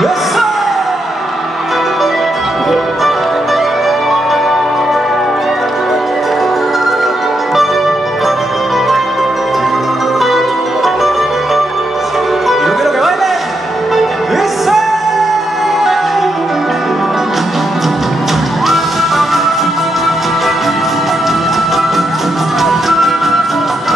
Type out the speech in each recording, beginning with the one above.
Yes, sir.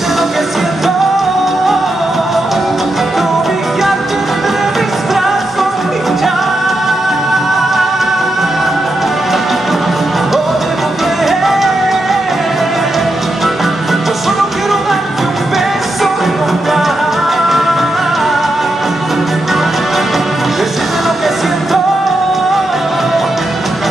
focus